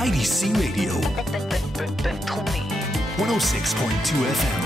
IDC Radio. 106.2 FM.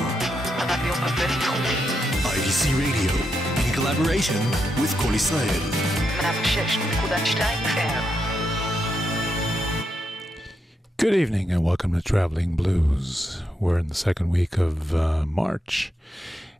IDC Radio, in collaboration with Kol Israel. Good evening and welcome to Traveling Blues. We're in the second week of uh, March,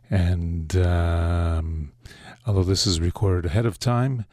and um, although this is recorded ahead of time,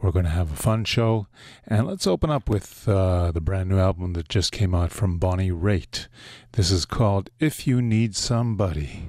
we're going to have a fun show. And let's open up with uh, the brand new album that just came out from Bonnie Raitt. This is called If You Need Somebody.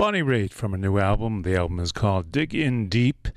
Bonnie Raitt from a new album. The album is called Dig In Deep,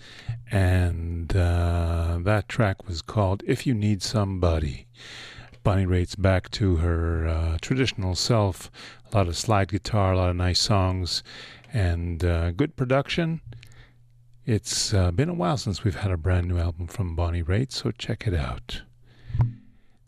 and uh, that track was called If You Need Somebody. Bonnie Raitt's back to her uh, traditional self. A lot of slide guitar, a lot of nice songs, and uh, good production. It's uh, been a while since we've had a brand new album from Bonnie Raitt, so check it out.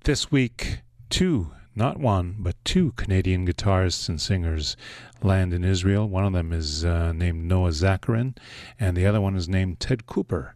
This week, two, not one, but two Canadian guitarists and singers land in Israel. One of them is uh, named Noah Zacharin, and the other one is named Ted Cooper.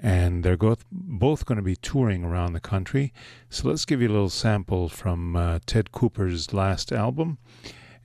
And they're both, both going to be touring around the country. So let's give you a little sample from uh, Ted Cooper's last album.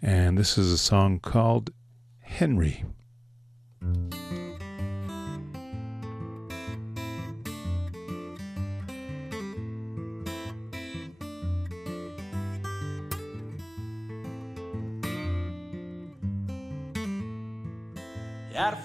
And this is a song called Henry.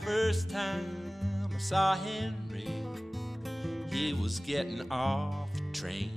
First time I saw Henry, he was getting off the train.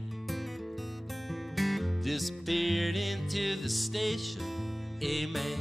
Disappeared into the station, a man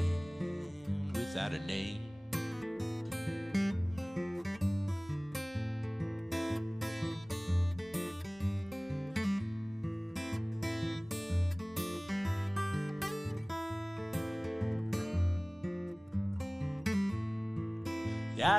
without a name.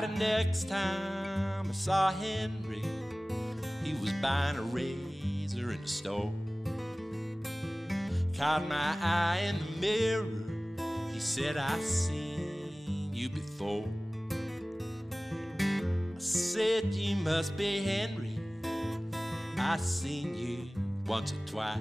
The next time I saw Henry, he was buying a razor in the store. Caught my eye in the mirror, he said, I seen you before. I said, You must be Henry. I seen you once or twice.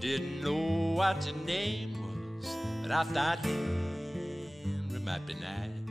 Didn't know what your name was, but I thought Henry might be nice.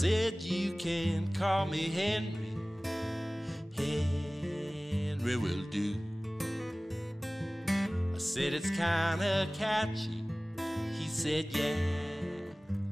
Said, You can call me Henry. Henry will do. I said, It's kinda catchy. He said, Yeah,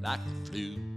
like the flu.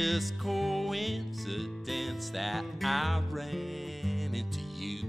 Just coincidence that I ran into you?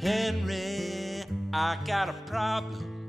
Henry, I got a problem.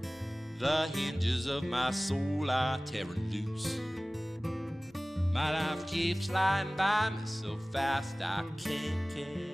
The hinges of my soul are tearing loose. My life keeps flying by me so fast I can't catch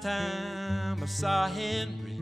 time I saw Henry,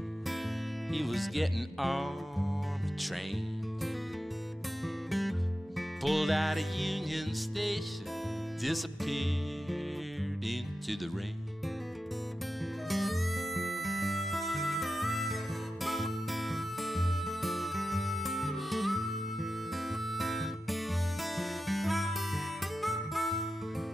he was getting on the train. Pulled out of Union Station, disappeared into the rain.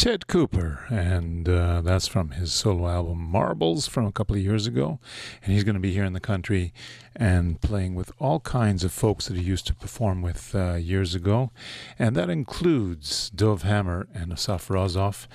Ted Cooper, and uh, that's from his solo album Marbles from a couple of years ago. And he's going to be here in the country and playing with all kinds of folks that he used to perform with uh, years ago. And that includes Dov Hammer and Asaf Rozoff.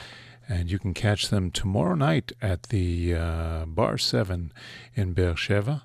And you can catch them tomorrow night at the uh, Bar 7 in Beersheba.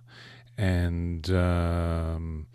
And um,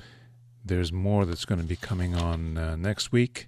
there's more that's going to be coming on uh, next week.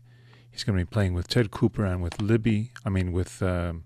He's going to be playing with Ted Cooper and with Libby. I mean, with um,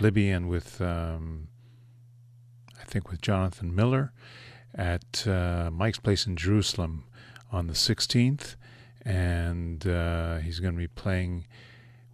Libby and with um, I think with Jonathan Miller at uh, Mike's Place in Jerusalem on the 16th, and uh, he's going to be playing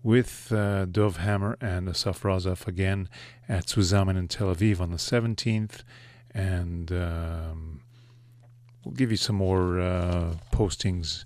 with uh, Dov Hammer and Asaf Razaf again at Zusammen in Tel Aviv on the 17th, and um, we'll give you some more uh, postings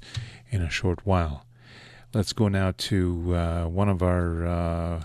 in a short while. Let's go now to uh, one of our uh,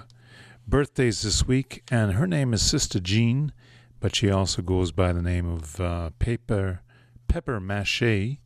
birthdays this week, and her name is Sister Jean, but she also goes by the name of uh, Paper Pepper Mache,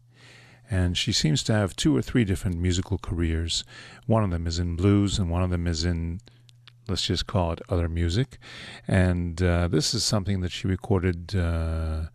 and she seems to have two or three different musical careers. One of them is in blues, and one of them is in let's just call it other music. And uh, this is something that she recorded uh,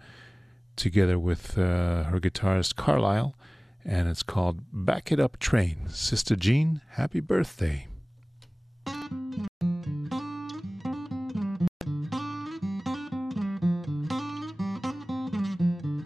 together with uh, her guitarist Carlisle, and it's called Back It Up Train. Sister Jean, happy birthday.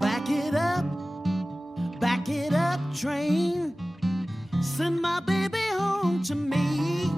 Back it up, back it up, train. Send my baby home to me.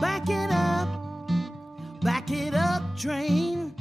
Back it up, back it up, train.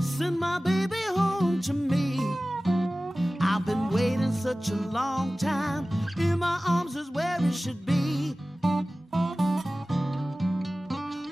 Send my baby home to me. I've been waiting such a long time. In my arms is where it should be.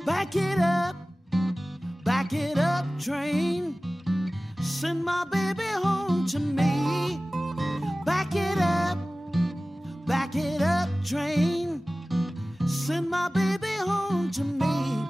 Back it up, back it up, train. Send my baby home to me. Back it up, back it up, train. Send my baby home to me.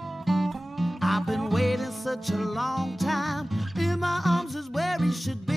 I've been waiting such a long time. In my arms is where he should be.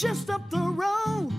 Just up the road.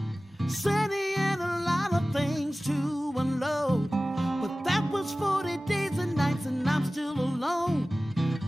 Said had a lot of things to unload. But that was 40 days and nights, and I'm still alone.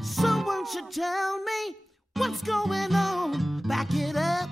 Someone should tell me what's going on. Back it up,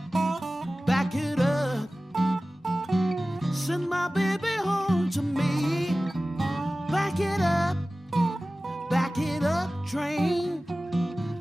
back it up. Send my baby home to me. Back it up, back it up, train.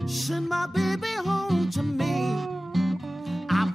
Send my baby home to me.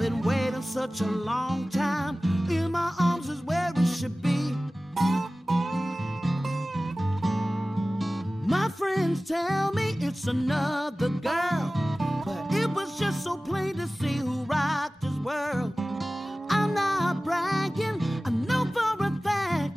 Been waiting such a long time. In my arms is where it should be. My friends tell me it's another girl, but it was just so plain to see who rocked his world. I'm not bragging, I know for a fact.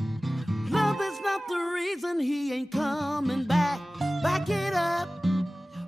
Love is not the reason he ain't coming back. Back it up,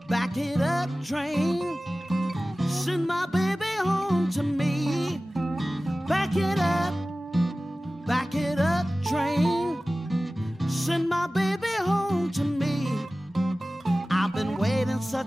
back it up, train. Send my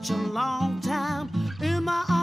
such a long time. In my arms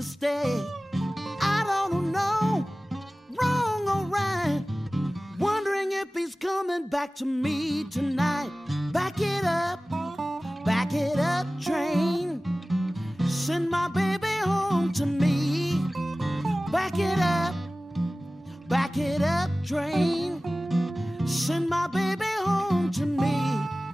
burned at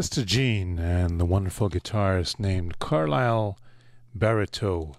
Sister Jean and the wonderful guitarist named Carlisle Barito.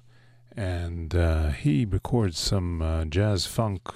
And uh, he records some uh, jazz funk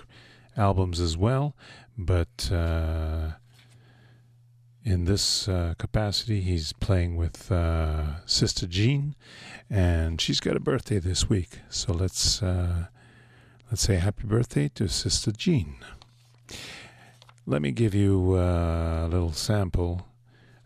albums as well. But uh, in this uh, capacity, he's playing with uh, Sister Jean. And she's got a birthday this week. So let's, uh, let's say happy birthday to Sister Jean. Let me give you a little sample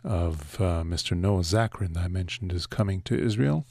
of uh, Mr. Noah Zacharin that I mentioned is coming to Israel.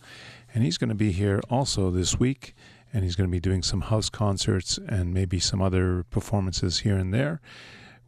And he's going to be here also this week. And he's going to be doing some house concerts and maybe some other performances here and there.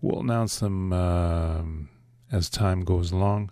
We'll announce them um as time goes along.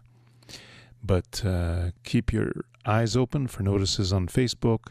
But uh, keep your eyes open for notices on Facebook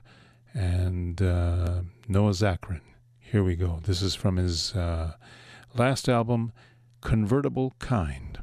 and uh, Noah Zacharin. Here we go. This is from his uh, last album, Convertible Kind.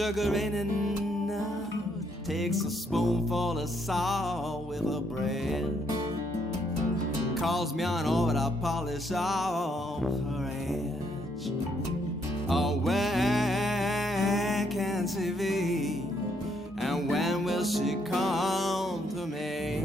Sugar ain't enough. Takes a spoonful of salt with her bread. Calls me on over to polish off her edge. Oh, where can she be? And when will she come to me?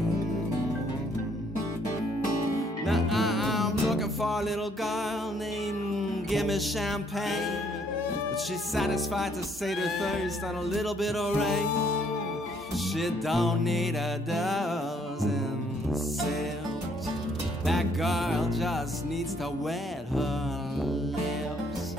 Now I'm looking for a little girl named Gimme Champagne. But she's satisfied to sate her thirst on a little bit of rain. She don't need a dozen sips. That girl just needs to wet her lips.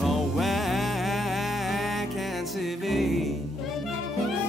Oh, where can she be?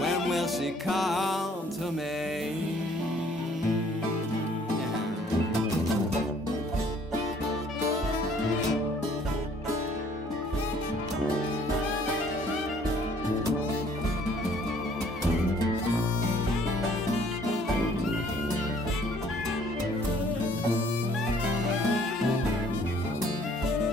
When will she come to me?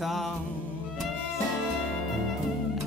Talk.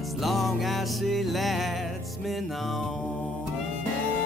As long as she lets me know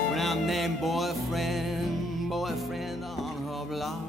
when I'm named boyfriend, boyfriend on her block.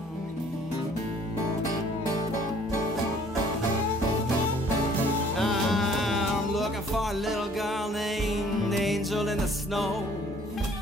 I'm looking for a little girl named Angel in the Snow.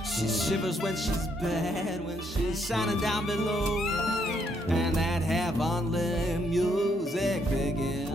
She shivers when she's bad, when she's shining down below. And that heavenly music begins.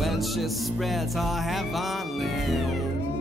When she spreads her heavenly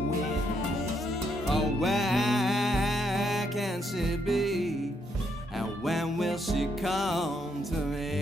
wings. Oh, where can she be? And when will she come to me?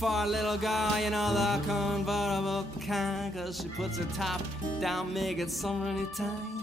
For a little girl, you know, the convertible kind, cause she puts her top down, make it summertime. time.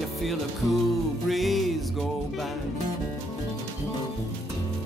You feel the cool breeze go by.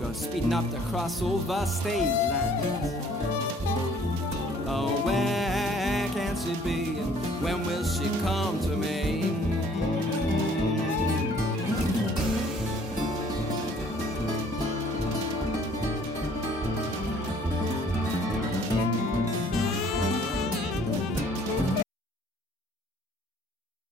You're speeding up to cross over state lines. Oh, where can she be? When will she come to me?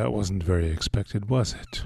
That wasn't very expected, was it?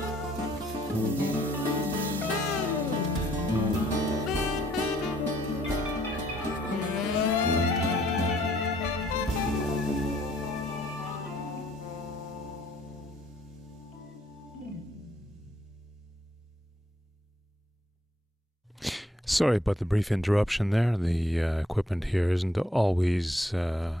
Sorry about the brief interruption there. The uh, equipment here isn't always uh,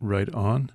right on.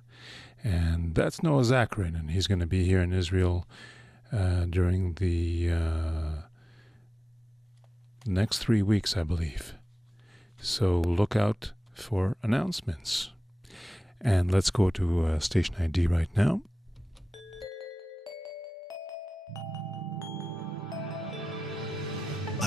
And that's Noah Zacharin, and he's going to be here in Israel uh, during the uh, next three weeks, I believe. So look out for announcements. And let's go to uh, station ID right now.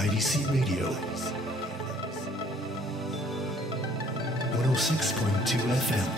IDC Radio. 106.2 FM.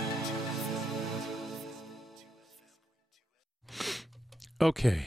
Okay,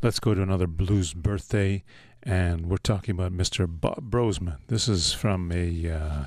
let's go to another blues birthday, and we're talking about Mr. Bob Brozman. This is from a, uh,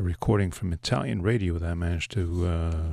a recording from Italian radio that I managed to uh,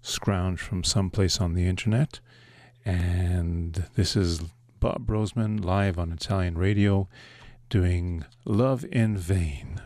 scrounge from someplace on the internet, and this is Bob Brozman live on Italian radio doing Love in Vain.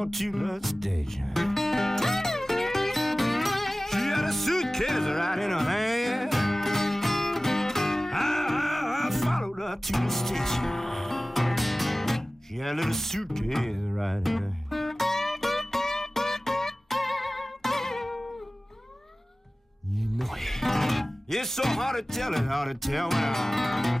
It's so hard to tell it, hard to tell when I.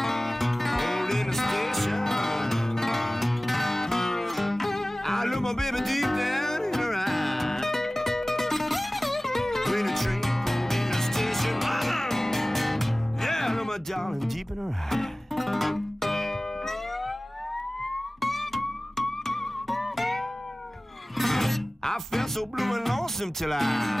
till I,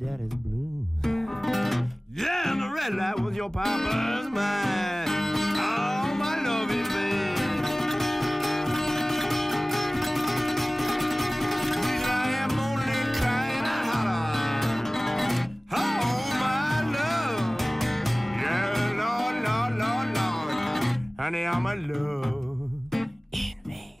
Honey, love in vain.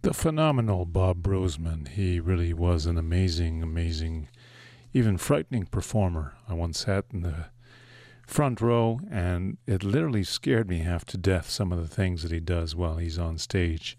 The phenomenal Bob Brozman. He really was an amazing, amazing, even frightening performer. I once sat in the front row and it literally scared me half to death, some of the things that he does while he's on stage.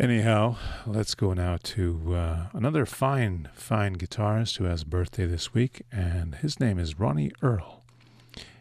Anyhow, let's go now to uh, another fine, fine guitarist who has birthday this week, and his name is Ronnie Earl.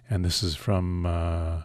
And this is from uh,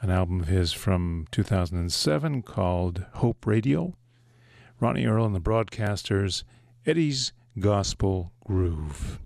an album of his from 2007 called Hope Radio. Ronnie Earl and the Broadcasters, Eddie's Gospel Groove.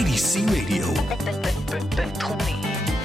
IDC Radio.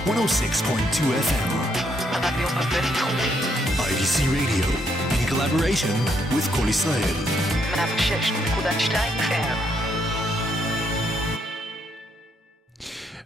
106.2 FM. Radio IDC Radio, in collaboration with Kol Israel.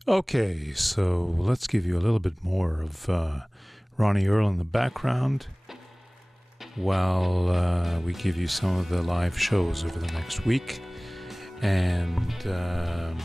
Okay, so let's give you a little bit more of uh, Ronnie Earl in the background while uh, we give you some of the live shows over the next week. And um,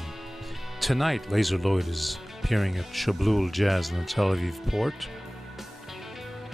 tonight, Lazer Lloyd is appearing at Shablul Jazz in the Tel Aviv port.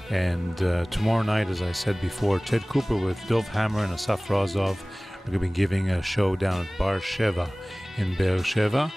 And uh, tomorrow night, as I said before, Ted Cooper with Dov Hammer and Asaf Rozov are going to be giving a show down at Bar Sheva in Be'er Sheva.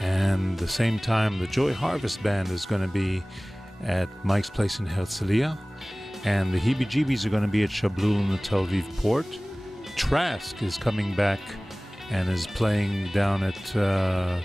And the same time, the Joy Harvest Band is going to be at Mike's Place in Herzliya. And the Heebie Jeebies are going to be at Shablul in the Tel Aviv port. Trask is coming back and is playing down at uh,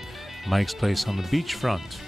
Mike's Place on the beachfront.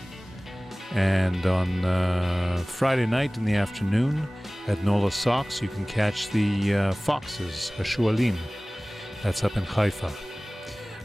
And on uh, Friday night in the afternoon at Nola Socks, you can catch the uh, Foxes, Hashualim. That's up in Haifa.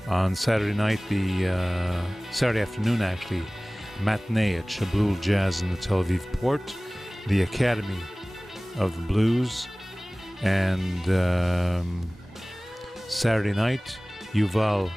On Saturday night, the uh, Saturday afternoon, actually, matinee at Shablul Jazz in the Tel Aviv port, the Academy of Blues, and um, Saturday night, Yuval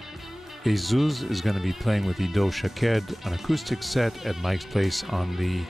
Ezuz is going to be playing with Ido Shaked, an acoustic set at Mike's Place on the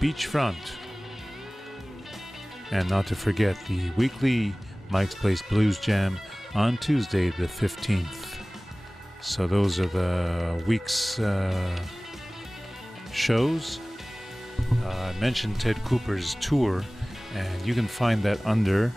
beachfront. And not to forget the weekly Mike's Place Blues Jam on Tuesday, the 15th. So those are the week's uh, shows. Uh, I mentioned Ted Cooper's tour, and you can find that under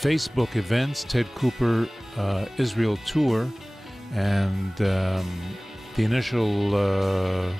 Facebook events, Ted Cooper uh, Israel tour, and um, the initial uh,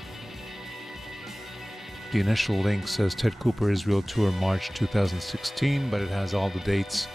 the initial link says Ted Cooper Israel tour March 2016, but it has all the dates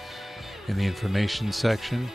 in the information section.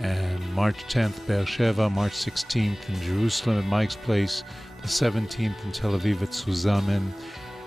And March 10th, Beersheba, March 16th in Jerusalem at Mike's Place, the 17th in Tel Aviv at Suzamen,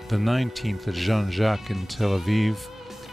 the 19th at Jean Jacques in Tel Aviv,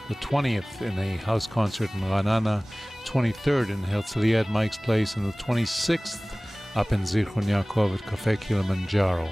the 20th in a house concert in Ranana, 23rd in Herzliya at Mike's Place, and the 26th up in Zichron Yaakov at Cafe Kilimanjaro.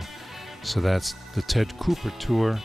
So that's the Ted Cooper tour,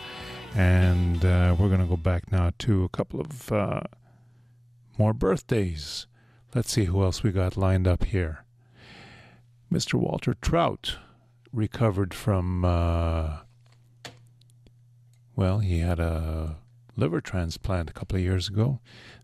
and uh, we're going to go back now to a couple of uh, more birthdays. Let's see who else we got lined up here. Mr. Walter Trout recovered from, uh, well, he had a liver transplant a couple of years ago.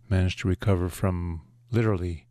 Managed to recover from literally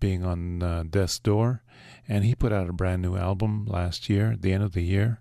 being on uh, death's door. And he put out a brand new album last year, at the end of the year.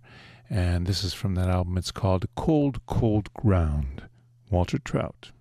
And this is from that album. It's called Cold, Cold Ground. Walter Trout.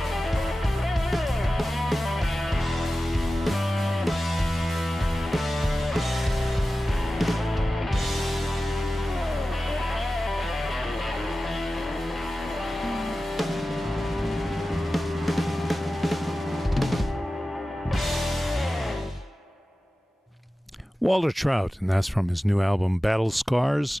Walter Trout, and that's from his new album Battle Scars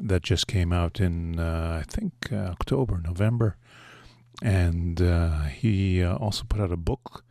that just came out in, uh, I think, uh, October, November. And uh, he uh, also put out a book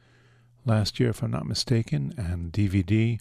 last year, if I'm not mistaken, and DVD.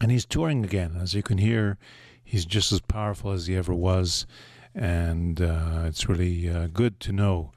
And he's touring again. As you can hear, he's just as powerful as he ever was. And uh, it's really uh, good to know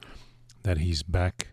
that he's back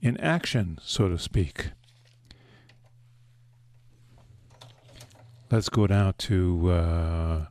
in action, so to speak. Let's go now to uh,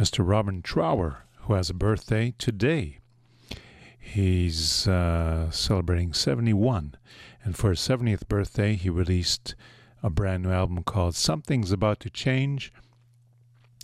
Mr. Robin Trower, who has a birthday today. He's uh, celebrating 71, and for his 70th birthday, he released a brand new album called Something's About to Change.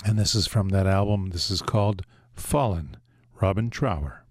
And this is from that album. This is called Fallen, Robin Trower.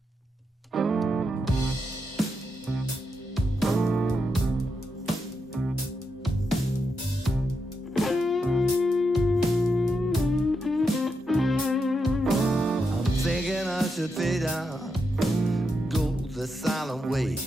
The silent way.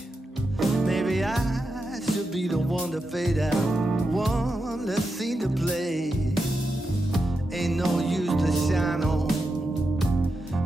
Maybe I should be the one to fade out, one that's seen to play. Ain't no use to shine on,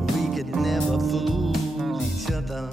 we could never fool each other.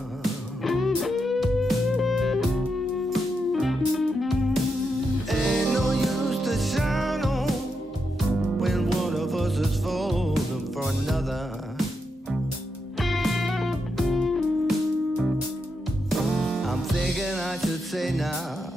Say now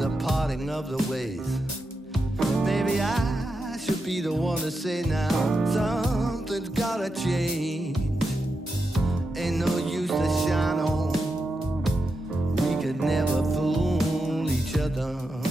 the parting of the ways. Maybe I should be the one to say now something's gotta change. Ain't no use to shine on. We could never fool each other.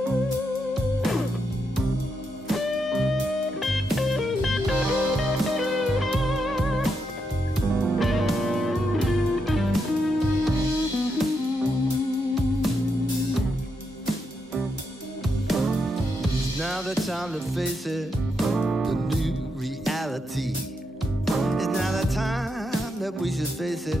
It, the new reality. It's now the time that we should face it.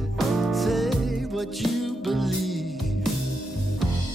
Say what you believe.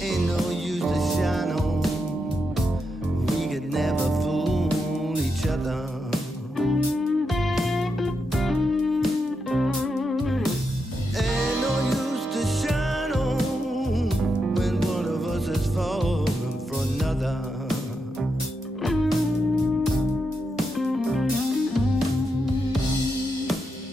Ain't no use to shine on. We could never fool each other.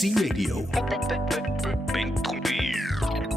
BC Radio.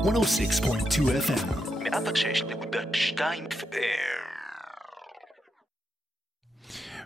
106.2 FM.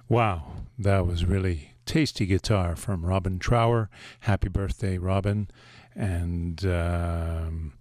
Wow, that was really tasty guitar from Robin Trower. Happy birthday, Robin. And um,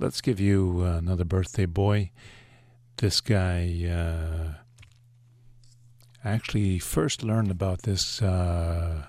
let's give you another birthday boy. This guy. Uh, actually first learned about this uh,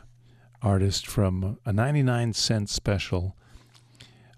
artist from a 99 cent special,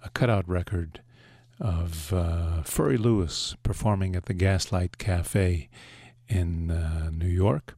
a cutout record of uh, Furry Lewis performing at the Gaslight Cafe in uh, New York.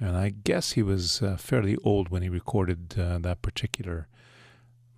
And I guess he was uh, fairly old when he recorded uh, that particular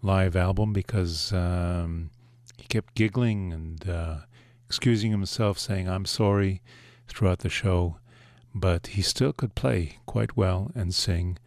live album because um, he kept giggling and uh, excusing himself, saying, I'm sorry throughout the show. But he still could play quite well and sing.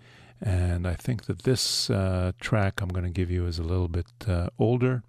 And I think that this uh, track I'm going to give you is a little bit uh, older.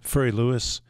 Furry Lewis,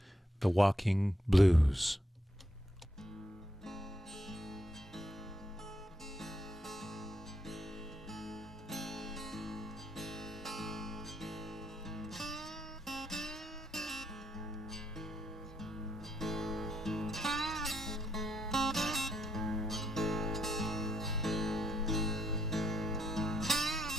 The Walking Blues.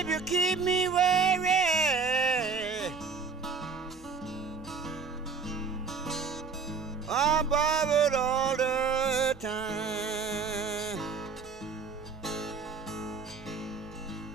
Babe, you keep me worried. I'm bothered all the time.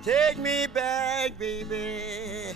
Take me back, baby.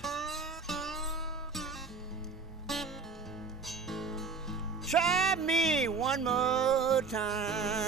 Try me one more time.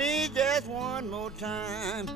Me just one more time.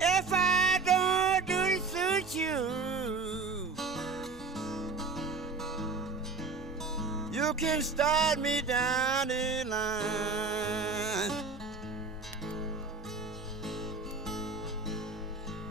If I don't do it suit you, you can start me down the line.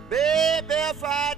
Baby, if I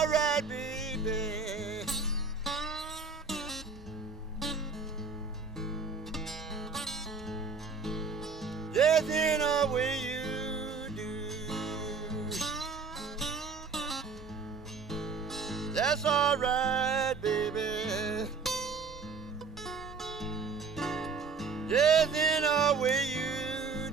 That's all right, baby.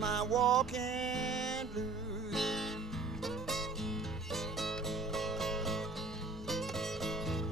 My walking blues.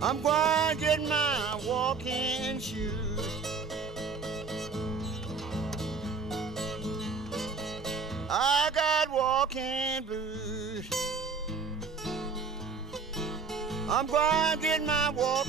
I'm going to get my walking shoes. I got walking blues. I'm going to get my walking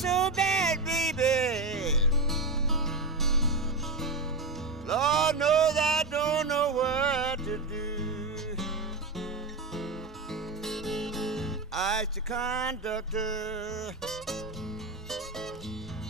so bad, baby. Lord knows I don't know what to do. I the conductor,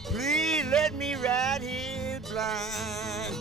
please let me ride here blind.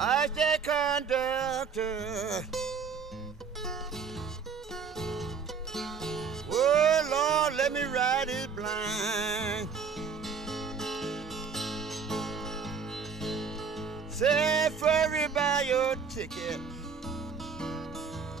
I the conductor. Say, furry, buy your ticket.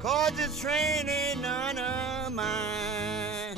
Cause this train ain't none of mine.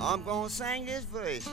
I'm gonna sing this verse.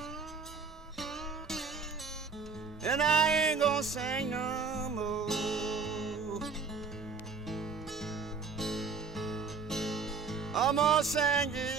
And I ain't gonna sing no more. I'm gonna sing this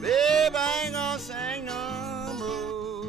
Babe, I ain't gonna sing no more.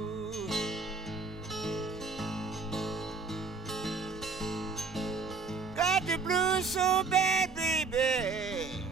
Got the blues so bad, baby.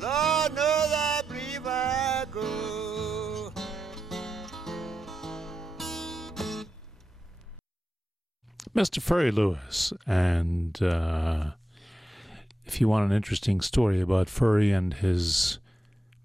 Lord knows I believe I go. Mr. Furry Lewis. And uh, if you want an interesting story about Furry and his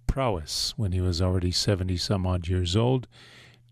prowess when he was already 70 some odd years old,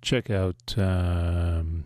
check out um,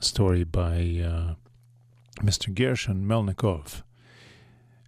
a story by uh, Mr. Gershon Melnikov.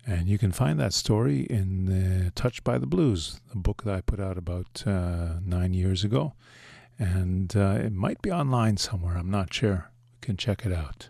And you can find that story in uh, Touched by the Blues, a book that I put out about uh, nine years ago. And uh, it might be online somewhere, I'm not sure. You can check it out.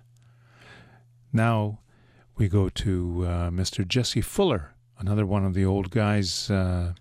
Now we go to uh, Mr. Jesse Fuller, another one of the old guys uh,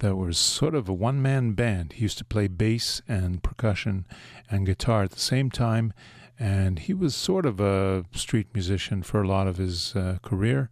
that was sort of a one man band. He used to play bass and percussion and guitar at the same time, and he was sort of a street musician for a lot of his uh, career.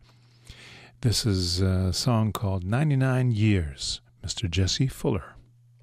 This is a song called 99 Years, Mr. Jesse Fuller.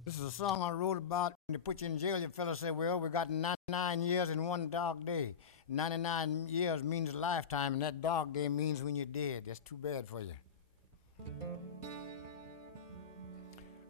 This is a song I wrote about when they put you in jail. Your fellow said, Well, we got 99 years in one dark day. 99 years means a lifetime, and that dark day means when you're dead. That's too bad for you.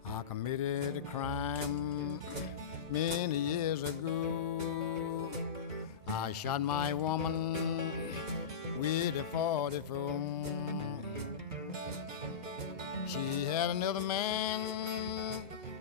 I committed a crime many years ago. I shot my woman with a 44. She had another man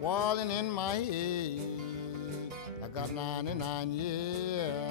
walling in my head. I got 99 years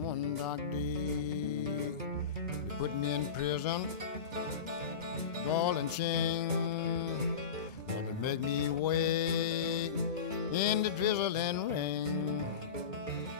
one dark day. They put me in prison, ball and chain. Well, they make me wait in the drizzle and rain.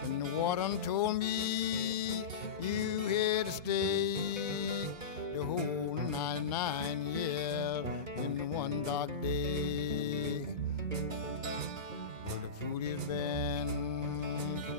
And the warden told me you had to stay the whole 99 years in one dark day. Well, the food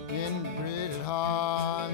and the bread is hard.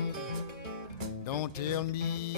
Don't tell me,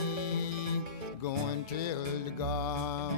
go and tell the God.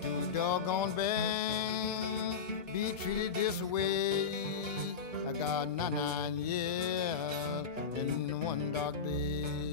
Too doggone bad, be treated this way. I got nine, nine years in one dark day.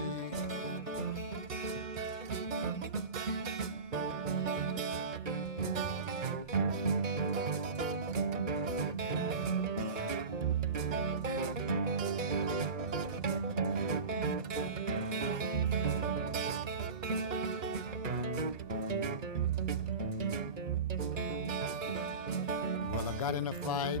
Got in a fight.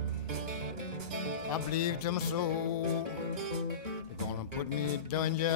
I believe to my soul. They're gonna put me in dungeon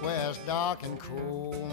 where it's dark and cold.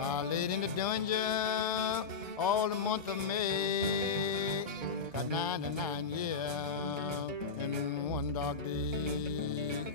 I laid in the dungeon all the month of May. Got 99 years and one dark day.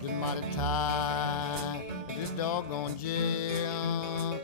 Getting mighty tired this doggone jail.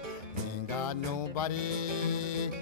Ain't got nobody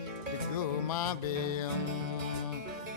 go my bail.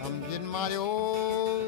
I'm getting mighty old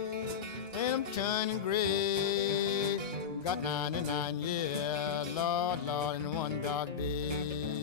and I'm turning gray. Got 99 years, Lord, Lord, in one dark day.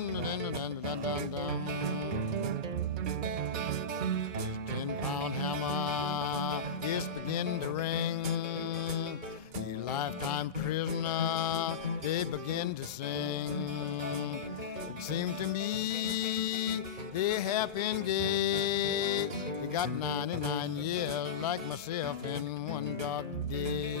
In the ring. A lifetime prisoner, they begin to sing. It seemed to me they have been gay. They got 99 years like myself in one dark day.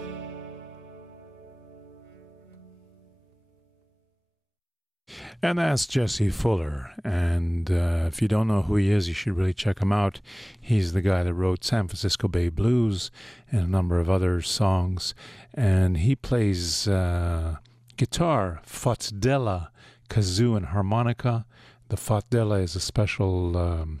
And that's Jesse Fuller. And uh, if you don't know who he is, you should really check him out. He's the guy that wrote San Francisco Bay Blues and a number of other songs. And he plays uh, guitar, fotdella, kazoo, and harmonica. The fotdella is a special um,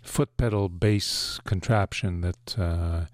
foot pedal bass contraption that uh,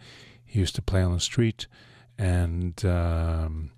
he used to play on the street. And um,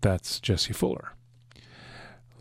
that's Jesse Fuller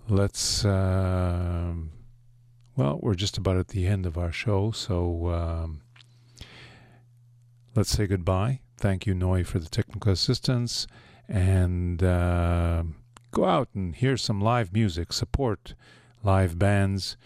let's um, well we're just about at the end of our show so um, let's say goodbye. Thank you Noi for the technical assistance. And uh, go out and hear some live music support live bands.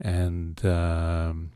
And um,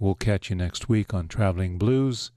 we'll catch you next week on traveling blues.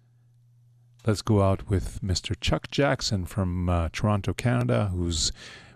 Let's go out with mr chuck jackson from uh, toronto canada who's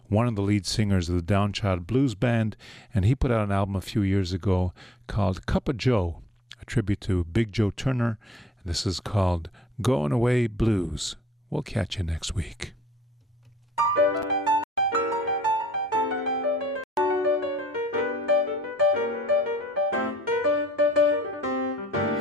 one of the lead singers of the Downchild Blues Band, and he put out an album a few years ago called Cup of Joe, a tribute to Big Joe Turner. This is called Going Away Blues. We'll catch you next week.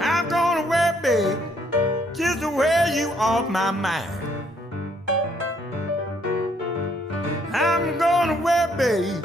I'm going away, babe, just the way you off my mind. Babe,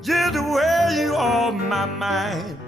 just the way you off my mind.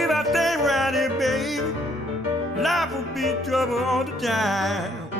If I stay around here, baby, life will be trouble all the time.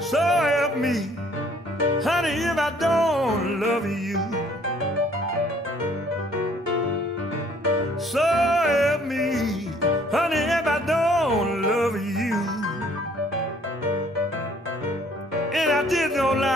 So help me, honey, if I don't love you.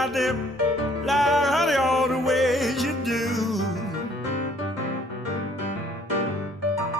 Like them, like honey, all the ways you do.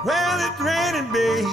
Well, it's raining, babe,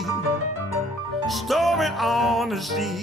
storming on the sea.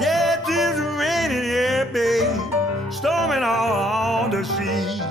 Yeah, it is raining, yeah, babe, storming on the sea.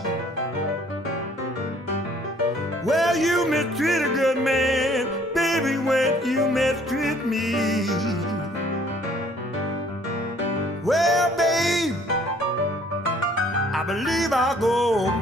Well, you mistreat a good man, baby, when you mistreat me.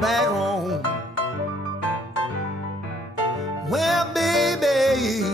Back home. Well, baby,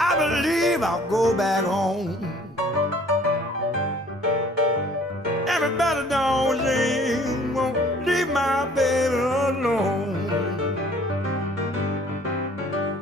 I believe I'll go back home. Everybody knows they won't leave my baby alone.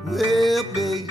Well, babe,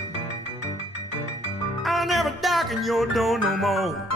I'll never darken your door no more.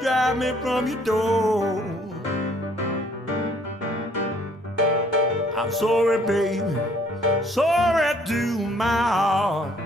Drive me from your door. I'm sorry, baby. Sorry to my heart.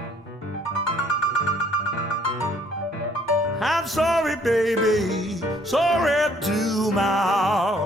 I'm sorry, baby. Sorry to my heart.